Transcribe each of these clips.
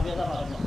Abiye de var. Bunları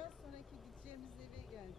Biraz sonraki gideceğimiz eve geldik.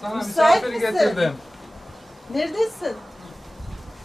Sana Müsait misafir misin? getirdim. Neredesin?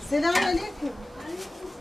Selamünaleyküm. Belediyeden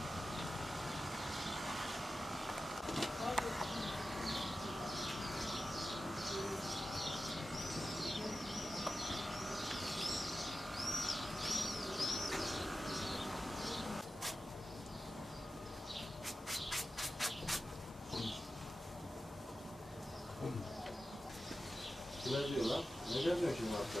Ne yazıyor lan? Ne yazıyorsun şimdi hatta?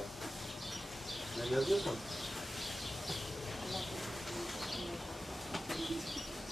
Ne yazıyorsun?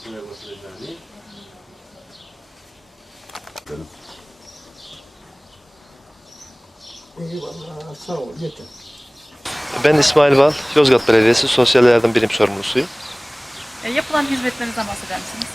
Buraya basılacağını. Eyvallah sağ ol yeter. Ben İsmail Bal, Yozgat Belediyesi Sosyal Yardım Birim Sorumlusuyum. E, yapılan hizmetlerinizden bahseder misiniz?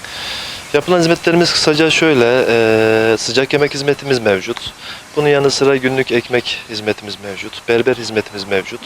Yapılan hizmetlerimiz kısaca şöyle, e, sıcak yemek hizmetimiz mevcut. Bunun yanı sıra günlük ekmek hizmetimiz mevcut, berber hizmetimiz mevcut.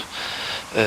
E,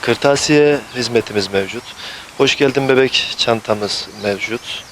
kırtasiye hizmetimiz mevcut. Hoş geldin bebek çantamız mevcut.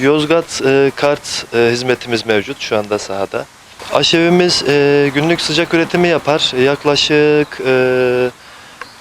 Yozgat e, kart e, hizmetimiz mevcut şu anda sahada. Aşevimiz e, günlük sıcak üretimi yapar. Yaklaşık e,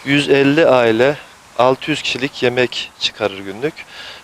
150 aile 600 kişilik yemek çıkarır günlük.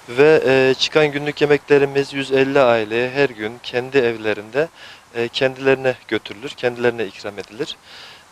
Ve e, çıkan günlük yemeklerimiz 150 aileye her gün kendi evlerinde e, kendilerine götürülür, kendilerine ikram edilir.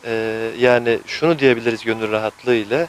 E, yani şunu diyebiliriz gönül rahatlığıyla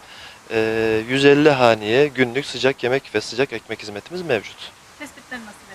e, 150 haneye günlük sıcak yemek ve sıcak ekmek hizmetimiz mevcut. Tespitleri nasıl?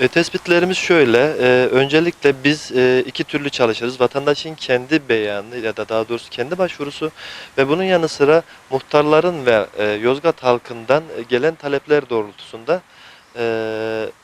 E, tespitlerimiz şöyle. e, öncelikle biz e, iki türlü çalışırız. Vatandaşın kendi beyanı ya da daha doğrusu kendi başvurusu ve bunun yanı sıra muhtarların ve e, Yozgat halkından e, gelen talepler doğrultusunda e,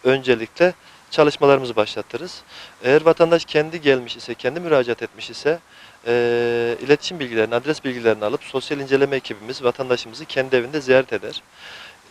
öncelikle çalışmalarımızı başlatırız. Eğer vatandaş kendi gelmiş ise, kendi müracaat etmiş ise e, iletişim bilgilerini, adres bilgilerini alıp sosyal inceleme ekibimiz vatandaşımızı kendi evinde ziyaret eder.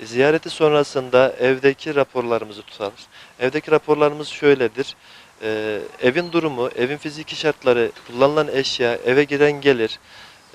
Ziyareti sonrasında evdeki raporlarımızı tutarız. Evdeki raporlarımız şöyledir. Ee, evin durumu, evin fiziki şartları, kullanılan eşya, eve giren gelir,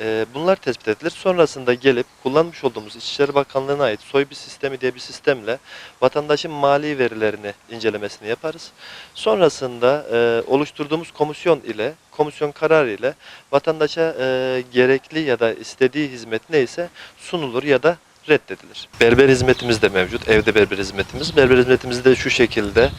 e, bunlar tespit edilir. Sonrasında gelip kullanmış olduğumuz İçişleri Bakanlığı'na ait soy bir sistemi diye bir sistemle vatandaşın mali verilerini incelemesini yaparız. Sonrasında e, oluşturduğumuz komisyon ile, komisyon kararı ile vatandaşa e, gerekli ya da istediği hizmet neyse sunulur ya da reddedilir. Berber hizmetimiz de mevcut. Evde berber hizmetimiz. Berber hizmetimiz de şu şekilde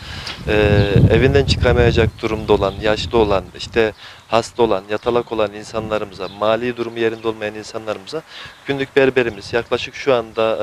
e, evinden çıkamayacak durumda olan, yaşlı olan, işte hasta olan, yatalak olan insanlarımıza, mali durumu yerinde olmayan insanlarımıza günlük berberimiz yaklaşık şu anda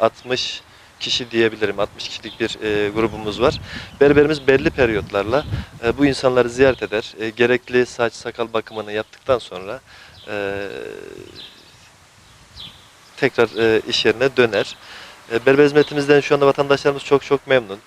e, 60 kişi diyebilirim. 60 kişilik bir e, grubumuz var. Berberimiz belli periyotlarla e, bu insanları ziyaret eder. E, gerekli saç sakal bakımını yaptıktan sonra e, tekrar e, iş yerine döner. E, berber hizmetimizden şu anda vatandaşlarımız çok çok memnun.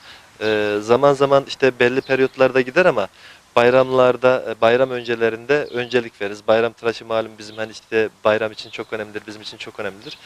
E, zaman zaman işte belli periyotlarda gider ama bayramlarda, e, bayram öncelerinde öncelik veririz. Bayram tıraşı malum bizim hani işte bayram için çok önemlidir, bizim için çok önemlidir.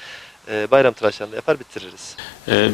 E, bayram tıraşlarını yapar bitiririz. Ee,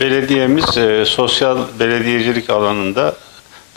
Belediyemiz e, sosyal belediyecilik alanında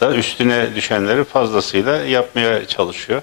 da üstüne düşenleri fazlasıyla yapmaya çalışıyor.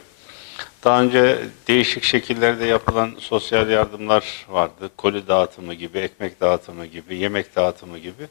Daha önce değişik şekillerde yapılan sosyal yardımlar vardı. Koli dağıtımı gibi, ekmek dağıtımı gibi, yemek dağıtımı gibi.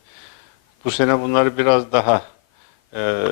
Bu sene bunları biraz daha e,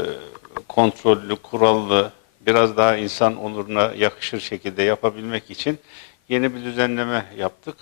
kontrollü, kurallı, biraz daha insan onuruna yakışır şekilde yapabilmek için yeni bir düzenleme yaptık.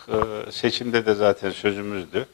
E, seçimde de zaten sözümüzdü.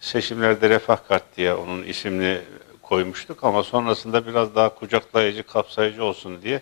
Seçimlerde refah kart diye onun isimini koymuştuk ama sonrasında biraz daha kucaklayıcı, kapsayıcı olsun diye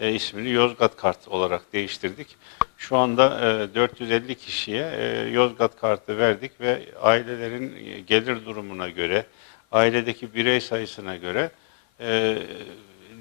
e, ismini Yozgat Kart olarak değiştirdik. Şu anda e, 450 kişiye e, Yozgat Kartı verdik ve ailelerin e, gelir durumuna göre, ailedeki birey sayısına göre e,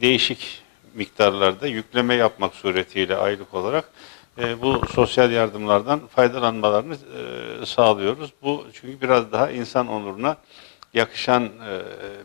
değişik miktarlarda yükleme yapmak suretiyle aylık olarak e, bu sosyal yardımlardan faydalanmalarını e, sağlıyoruz. Bu çünkü biraz daha insan onuruna yakışan e,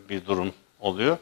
bir durum oluyor.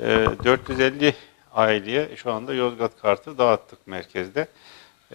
E, 450 aileye şu anda Yozgat kartı dağıttık merkezde.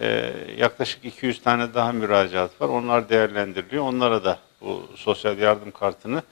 E, yaklaşık 200 tane daha müracaat var. Onlar değerlendiriliyor. Onlara da bu sosyal yardım kartını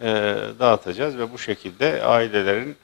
e, dağıtacağız ve bu şekilde ailelerin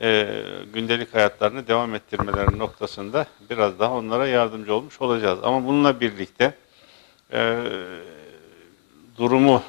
e, gündelik hayatlarını devam ettirmeleri noktasında biraz daha onlara yardımcı olmuş olacağız. Ama bununla birlikte e, durumu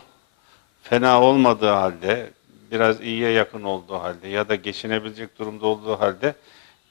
fena olmadığı halde, biraz iyiye yakın olduğu halde ya da geçinebilecek durumda olduğu halde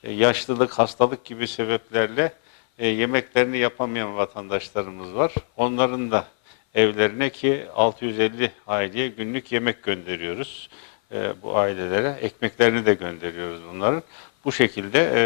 yaşlılık, hastalık gibi sebeplerle e, yemeklerini yapamayan vatandaşlarımız var. Onların da evlerine ki 650 aileye günlük yemek gönderiyoruz e, bu ailelere. Ekmeklerini de gönderiyoruz bunların. Bu şekilde e,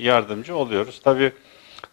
yardımcı oluyoruz. Tabii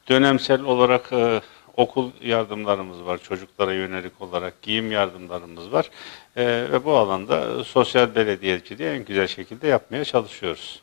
dönemsel olarak e, okul yardımlarımız var çocuklara yönelik olarak, giyim yardımlarımız var. E, ve bu alanda sosyal belediyeciliği en güzel şekilde yapmaya çalışıyoruz.